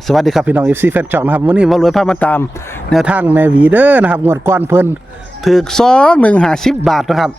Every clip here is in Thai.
สวัสดีครับพี่น้อง FC แฟนช่องนะครับวันนี้มารวยภาพมาตามแนวทางแม่หวีเด้อนะครับงวดก้อนเพิ่นถึกสองหนึ่งหาสิบบาทนะครับ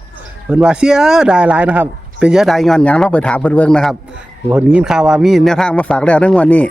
เพิ่นว่าเสียดายหลายนะครับ เป็นเยอะดายย้อนหยังลองไปถามเพิ่นเบิ่งนะครับวันนี้ยินข่าวว่ามีแนวทางมาฝากแล้วในงวดนี้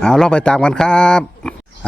เอาลองไปตามกันครับ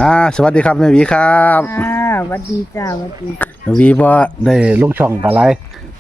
อ่าสวัสดีครับแม่หวีครับอ่าหวัดดีจ้าหวัดดีแม่หวีบ่ได้ลงช่องอะไร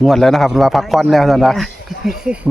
งวดแล้วนะครับเพิ่นว่าพักผ่อนแล้วซั่นนะ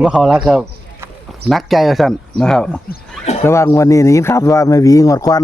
บ่เขารักกับ นักใจว่าซั่นนะครับ แต่ว่างวดนี้นี่ยินครับว่าแม่หวีงวดก่อน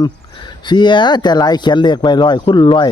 เสียใจหลายเขียนเลขไว้ร้อยคุณร้อย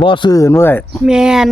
บ่ซื้อเว้ยแมน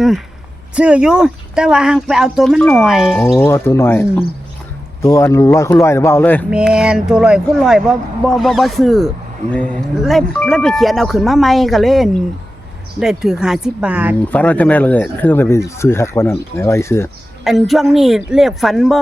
ซื้ออยู่แต่ว่าหังไปเอาตัวมันหน่อยโอ้ตัวหน่อย ตัวอันร้อยคุณร้อยเดี๋ยวเบาเลย แมนตัวลอยคุณลอยบ่บ่บ่บ่ซื้อนี่เลยเลยไปเขียนเอาขึ้นมาใหม่ก็เลยอั่นได้ถือ50บาทอืมฝันว่าจังได๋เลยคือต้องได้ไปซื้อคักกว่านั้นไว้ไว้ซื้อ อันช่วงนี้เลขฝันบ่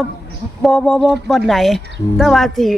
บ่บ่บ่บ่ไหน อืม แต่ว่าที่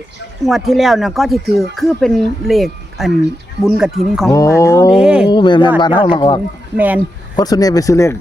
งวดที่แล้วน่ะก็ที่ถือคือเป็นเลขอันบุญกฐินของโอ้บ้านเฮาเด้แม่นแม่นบ้านเฮามาออกแมนคนส่วนใหญ่ไปซื้อเลข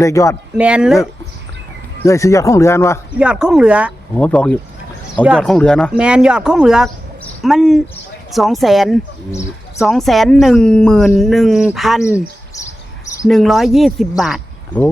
เลขยอดแมนเลเลยขเลยซื้อยอดของเหลืออันวะยอดคงเหลือ โอ้บอกอยู่เอายอดของเหลือเนาะแมนยอดคงเหลือ มันสองแสนสองแสนหนึ่งหมื่นหนึ่งพันหนึ่งร้อยยี่สิบบาท โอ้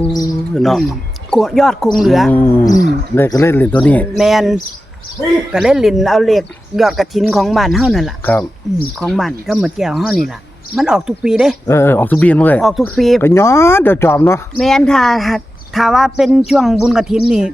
เนาะอืม โคยอดคงเหลือมอืมเลขก็เล่นเล่นตัวนี้ แมนก็เล่นลินเอาเลขยอดกระถินของบ้านเฮานั่นล่ะครับ อืมของบ้านก็เหมือนแก้วเฮานี่ล่ะ มันออกทุกปีเด้ เออเออออกทุกเบียนมาเลยออกทุกปี ก็ย้อนเดี๋ยวจอมเนาะ แมนถ้าถ้าว่าเป็นช่วงบุญกระถินนี่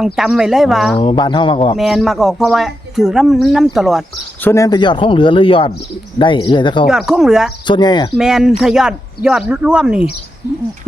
ต้องจำไว้เลยว่าโอ้บ้านเฮามาออกแมนมาออกเพราะว่าถือน้ำน้ำตลอด ส่วนนี้เป็นยอดของเหลือหรือยอดได้เอ้ยถ้าเขายอดคงเหลือ ส่วนใหญ่อะแมนถ้ายอดยอดร่วมนี่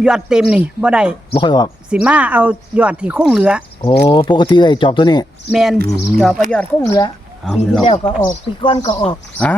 ยอดเต็มนี่บ่ได้บ่ค่อยออก สิมาเอายอดที่คงเหลือ โอ้ปกติไอ้จอบตัวนี้ แมนอืมจอบเอายอดคงเหลือเอาปีที่แล้ว แล้วก็ออกปีก่อนก็ออก อ้า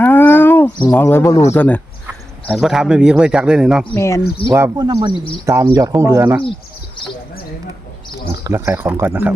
วหมอรวยบ่รู้ตัวนี้แต่ก็ถามไม่มีก็ไปจักได้นี่เนาะแมนว่า พูดน้ำมันนี่ตามยอดของเหลือเนาะ แล้วขายของก่อนนะครับ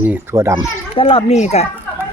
นี่ถั่วดำก็รอบนี้ก็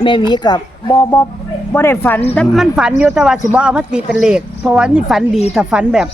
แม่หวีกับบ่บ่บ่ได้ฝันแต่มันฝันอยู่แต่ว่าสิบ่เอามาตีเป็นเลขเพราะว่านี่ฝันดีถ้าฝันแบบ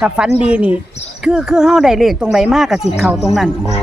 ถ้าฝันดีนี่ คือคือเฮาได้เลขตรงไหนมากก็สิเข้าตรงนั้นโอ้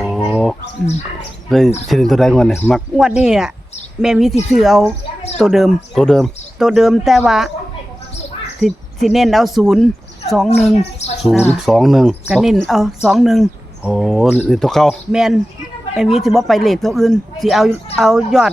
อืมเลยสิเป็นตัวใดก่อนเนี่ยมักงวดนี้อะแม่หวีสิซื้อเอาตัวเดิม ตัวเดิม ตัวเดิมแต่ว่าสิสิเน้นเอาศูนย์สองหนึ่ง021ก็เน้นเอาสองหนึ่ง โอ้นี่ตัวเก่าแมนไอ้วีสิบ่ไปเลทตัวอื่นสิเอาเอายอด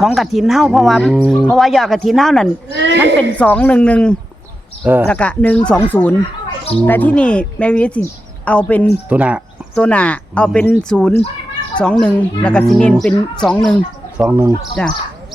ของกฐินเฮาเพราะว่า เพราะว่ายอดกฐินเฮานั่นมันเป็นสองหนึ่งหนึ่งเออ แล้วก็หนึ่งสองศูนย์อืม แต่ที่นี่แม่วีสิเอาเป็นตัวหน้า ตัวหน้าเอาเป็นศูนย์สองหนึ่งแล้วก็สิเน้นเป็นสองหนึ่ง21จ้ะ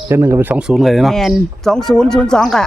เจ้าหนึ่งก็เป็น20เลยเนาะ แมนสองศูนย์ศูนย์สองก็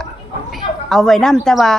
เอาไว้นํแต่ว่า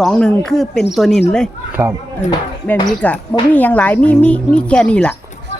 สองหนึ่งคือเป็นตัวนินเลยครับเออแม่มีก็บ่มีหยังหลายมีมีมีแค่นี้ล่ะ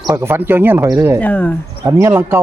ข่อยก็ฝันเกี่ยวเฮียนข่อยเด้อเออ อันนี้หลังเก่า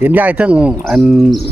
เห็นยายเทิงอัน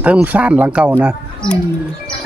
เทิงซ่านหลังเก่านะอืม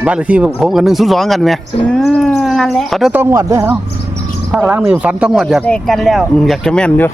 บ้านเลขที่ผมกับ102กันแหมอืมนั่นแหละฝันได้ต้องงวดเด้อเอ้าภาคหลังนี่ฝันต้องงวดอยาก ได้กันแล้วอืมอยากจะแม่นอยู่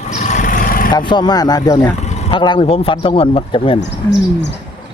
ตามซ่อมมานะเดี๋ยวนี้ภาคหลังนี่ผมฝันต้องงวดมักจะแม่นอืม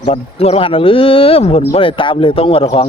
บัดงวดว่าหันน่ะลืมเพิ่นบ่ได้ตามเลยต้องงวดเจ้าของ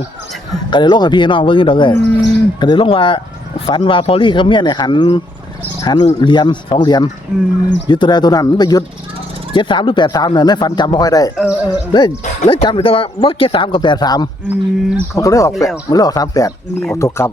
ก็ได้ลงให้พี่น้องเบิ่งอยู่ดอกเอ้ยอืมก็ได้ลงว่าฝันว่าพอลี่กับเมียเนี่ยหันหันเหรียญสองเหรียญอืมหยุดตัวใดตัวนั้นมันไปหยุด73หรือ83เนี่ยในฝันจำบ่ค่อยได้เออเออเออเลยเลยจำได้แต่ว่าบ่73กับ83อืมมันก็เลยออกแปดมันเลยออก38เรียน ออกตัวกลับ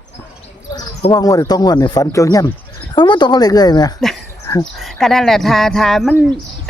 เพราะว่างวดนี้ต้องงวดนี่ฝันเกี่ยวเงี้ยนเอ้ามันต้องเขาเลขเลยแม่ ก็นั่นแหละถ้าถ้ามัน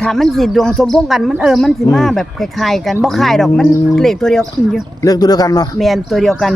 ถ้ามันสิดวงสมพงษ์กันมันเออมันสิมาอืมแบบคล้ายๆกันบ่คล้ายดอกมันอืมเลขตัวเดียวกันอยู่เลขตัวเดียวกันเนาะ แม่นตัวเดียวกัน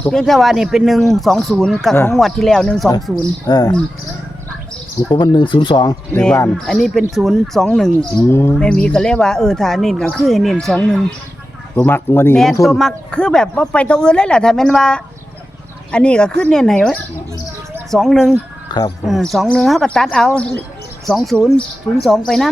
ถูกเพียงแต่ว่านี่เป็น120กับเออของงวดที่แล้ว120เออมของผมมัน102ในแม่บ้านอันนี้เป็น021อืมแม่มีก็เลยว่าเออถ้าเน้นก็คือให้เน้น21ตัวมักงวดนี้แม่ลนงทุน ตัวมักคือแบบว่าไปตัวอื่นเลยแหละถ้าแม่นว่า อันนี้ก็ขึ้นเน้นให้ไว้สองหนึ่ง ครับผเอมอสองหนึ่งเขาก็ตัดเอาสองศูนย์ศูนย์สองไปนํ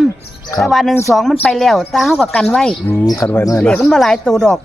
ครับ แต่ว่าหนึ่งสองมันไปแล้วตาเขาก็กันไว้อืมคัดไว้หน่อยเหล็นะกมันมาหลายตัวดอก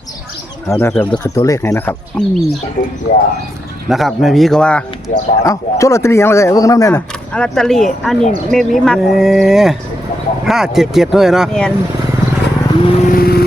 เอาได้เดี๋ยวจะขึ้นตัวเลขให้นะครับ อืมนะครับแม่พีก็ว่า เอ้าโจทย์ลอตเตอรี่ยังเลยเบิ่งน้ำเนี่ยน่ะอาลอตเตอรี่อันนี้แม่วิมักเอ๊ห้าเจ็ดเจ็ดด้วยเนาะแมนอื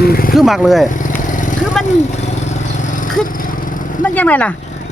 มคือมักเลย คือมันคือมันยังไงล่ะ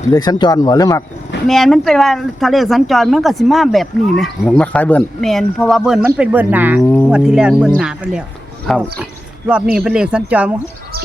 เลขสัญจรบ่หรือมัก แมนมันเป็นว่าทะเลสัญจรมันก็สิมาแบบนี้ไหมมักมักสายเบิ่นแมนเพราะว่าเบิ้นมันเป็นเบิ้นหนาอืม งวดที่แล้วเบิ้นหนาไปแล้วครับ รอบนี้เป็นเลขสัญจร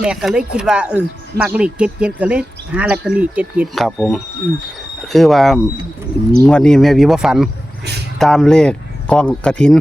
แม่ก็เลยคิดว่าเออมักเลขเจ็ดเจ็ดก็เลยหาลอตเตอรี่เจ็ดเจ็ดครับผม อืมคือว่างวดนี้แม่วีบ่ฝัน ตามเลขกองกระถิน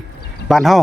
บ้านเฮา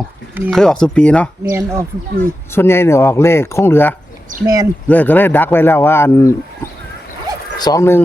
เคยออกสุปีเนาะแมนออกทุกปีส่วนใหญ่เนี่ยออกเลขคงเหลือ แมนเลยก็เลยดักไว้แล้วว่าอันสองหนึ่ง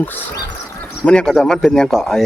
มันยังก็จะมันเป็นยังก็ไอ้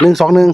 หนึ่งสองหนึ่ง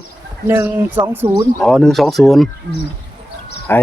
หนึ่งสองศูนย์อ๋อหนึ่งสองศูนย์ไอ้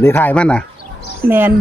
เลขท้ายมันน่ะ แมน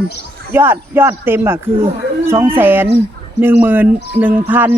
ยอดยอดเต็มอะคือสองแสนหนึ่งหมื่นหนึ่งพัน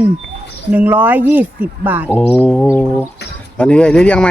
หนึ่งร้อยยี่สิบบาท โอ้วันนี้เลยเรียงไหม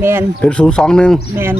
แมนเป็นศูนย์สองหนึ่งแมน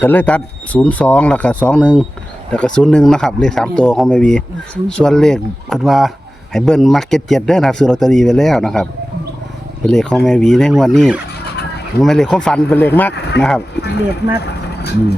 ก็เลยตัดศูนย์สองแล้วก็สองหนึ่งแล้วก็ศูนย์หนึ่งนะครับ เลขสามตัวของแม่บีส่วนเลขเพิ่นว่าให้เบิ้ลมาร์เก็ตเจ็ดเด้อนะครับซื้อลอตเตอรี่ไปแล้วนะครับ เป็นเลขของแม่วีในงวดนี้มันเป็นเลขความฝันเป็นเลขมักนะครับเรียกมากอืม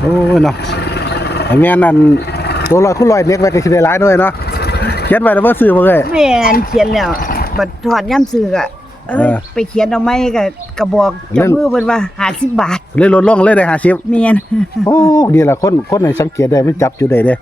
โอ้ยเนาะไอ้แม่นั่นตัวลอยคุณลอยเน็กไว้ก็สิได้หลายด้วยเนาะเขียนไว้แล้วบ่ซื้อบ่เอ้ย แมนเขียนแล้วบัดถอดย่ำซื้ออะเอ้ยเออไปเขียนเอาไหมกับกระบอกเล่เจ้านมือเพิ่นว่าหาสิบบาทเลยลดลงเลยได้50 แมนโอ้นี่ล่ะคนคนไหนสังเกตได้มันจับอยู่ได้เด้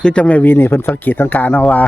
คือจังแม่วีนี่เพิ่นสังเกตทางการเนาะว่า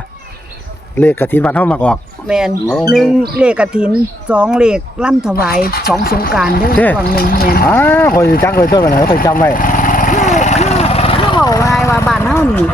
เลขกฐินบ้านเฮามักออก แมนโอ้ หนึ่งเลขกระถินสองเลขล่ำถวายสองสงกรารเด้อเด้ฝั่งหนึ่งแมน อ้าคอยสิจักไว้ตัวมันคอยจำไว้คือคือคือบอกว่าว่าบ้านเฮานี่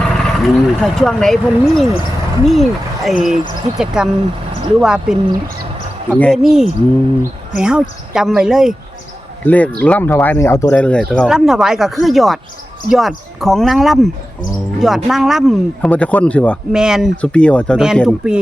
อืมถ้าช่วงไหนเพิ่นมีมีไอ้กิจกรรมหรือว่าเป็นประเภทนี้อืมให้เฮาจำไว้เลยเลขล่ำถวายนี่เอาตัวใดเลยตัวเขาล่ำถวายก็คือยอดยอดของนางล่ำยอดนางล่ทั้งหมดจะคนสิบ่ำแมนสุปีว่าเจะแมต้องนเขียนทุกปี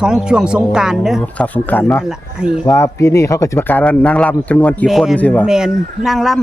ของช่วงสงกรารเด้อครับสงกรารเนาะออล่ไอ้ว่าปีนี้เขาก็จะประกาศว่านางรำจำนวนกี่คนสิบ่แมนนางล่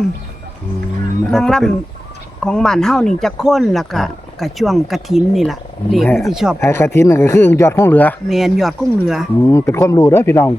อืมำนะครันาบงก็ล่เป็นำของบ้านเฮานี่จะคนแล้วก็ครับ ก็ช่วงกฐินนี่ล่ะเด็กให้ที่ชอบให้กระถินนั่นก็คือยอดของเหลือแมนยอดกุ้งเหลืออืมเป็นความรู้เด้อพี่น้อง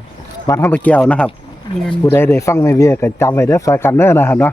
บ้านข้างตะเกียวนะครับ แมนผู้ใดได้ฟังไม่เวียก็จำไว้เด้อซอยกันเด้อนะครับเนาะ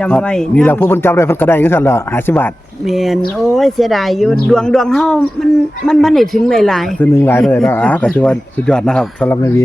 จำไว้นี่แหละผู้เพิ่นจำได้เพิ่นก็ได้จังซั่นล่ะ50บาท แมนโอ้ยเสียดายอยู่ดวงดวงเฮามันมันมันได้ถึงหลายคือหนึงหลายเลยเนาะอ่าก็ถือว่าสุดยอดนะครับสำหรับแม่วี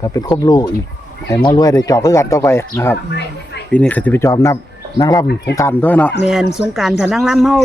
ก็เป็นความรู้อีกให้หมอรวยได้จอบคือกันต่อไปนะครับปีนี้ก็สิไปจอบนับนางรำสงกรารด้วยเนาะ ๆแมนสงกรารถ้านางล่ำเฮา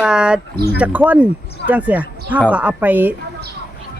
ว่าอืมจะคนจังเสียเฮาครับก็เอาไป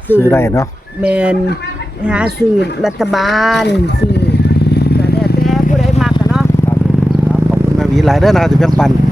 ซื้อได้เนาะแมนหาซื้อรัฐบาลซื้อก็แล้วแต่ผู้ใดมักกันเนาะ ครับขอบคุณแม่หวีหลายเด้อนะครับจะแบ่งปันมัน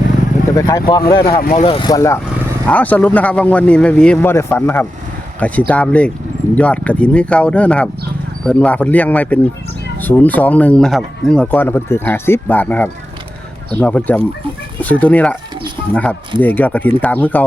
จะไปขายของเด้อนะครับมาเลิกกวนแล้วเอาสรุปนะครับว่างวันนี้แม่หวีบ่ได้ฝันนะครับก็สิตามเลขยอดกฐินคือเก่าเด้อนะครับเพิ่นว่าเพิ่นเลี้ยงไว้เป็น 021 นะครับในงวดก่อนเพิ่นถือ50 บาทนะครับเพิ่นว่าเพิ่นจะซื้อตัวนี้ละนะครับเลขยอดกฐินตามคือเก่า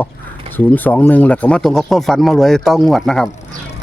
021 แล้วก็มาตรงกับความฝันมารวยต้องงวดนะครับ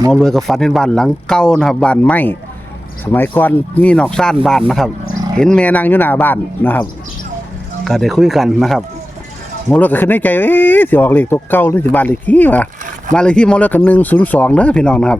มารวยก็ฝันเห็นบ้านหลังเก่านะครับบ้านไม้สมัยก่อนมีนอกซ่านบ้านนะครับ เห็นแม่นางอยู่หน้าบ้านนะครับ ก็ได้คุยกันนะครับ หมอเลิกก็ขึ้นในใจว่าเอ๊ะสิออกเลขตัวเก่าหรือสิบ้านเลขที่วะบ้านเลขที่หมอเลิกกันหนึ่งศูนย์สองเด้อพี่น้องนะครับ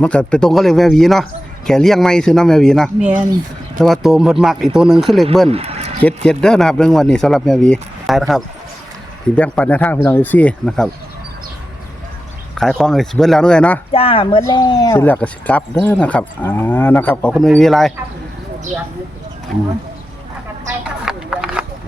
มันก็ไปตรงกับเลขแม่หวีเนาะแค่เลี้ยงไม่ซื้อน้ำแม่หวีเนาะแมนแต่ว่าตัวเพิ่นมักอีกตัวหนึ่งคือเลขเบิ้ลเจ็ดเจ็ดเด้อนะครับเรื่องวันนี้สำหรับแม่หวีขายนะครับที่แบ่งปันในทางพี่น้องเอฟซีนะครับ ขายของเลยสิเบิ้ลแล้วด้วยเนาะจ้าหมดแล้วสิ้นแล้วก็สิกลับเด้อนะครับอ่านะครับขอบคุณไม่มีอะไรอืม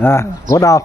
อ่ากดเอา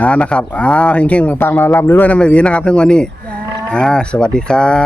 อ่านะครับอ้าวเฮงๆปังๆเราลำเรื่อยๆนะไม่วีนะครับทั้งวันนี้จ้าอ่า สวัสดีครั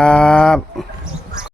บ